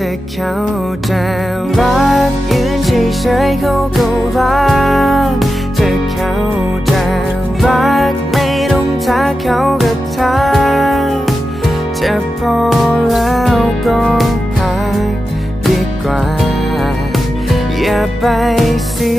ถ้าเขาจะรักยืนเฉยๆเขาก็รักถ้าเขาจะรักไม่ต้องทักเขาก็ทักจะพอแล้วก็พักดีกว่า อย่าไปเสี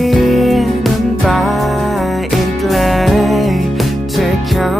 ยน้ำตาอีกเลยถ้าเขา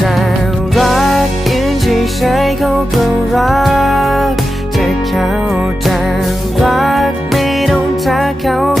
จะรักยืนเฉยๆเขาก็รัก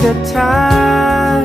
กเขาก็ทัก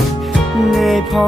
เหนื่อยพอ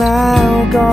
แล้วก็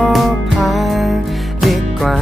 พักดีกว่า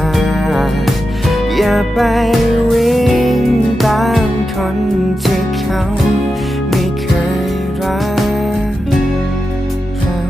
อย่าไปวิ่งตามคนที่เขาไม่เคยรักเรา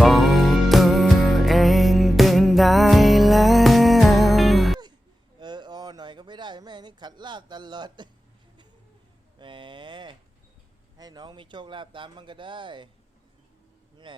บอกตัวเองเป็นได้แล้ว เออออหน่อยก็ไม่ได้แม่นี่ขัดลาบตลอด ให้น้องมีโชคลาภตามมันก็ได้แหม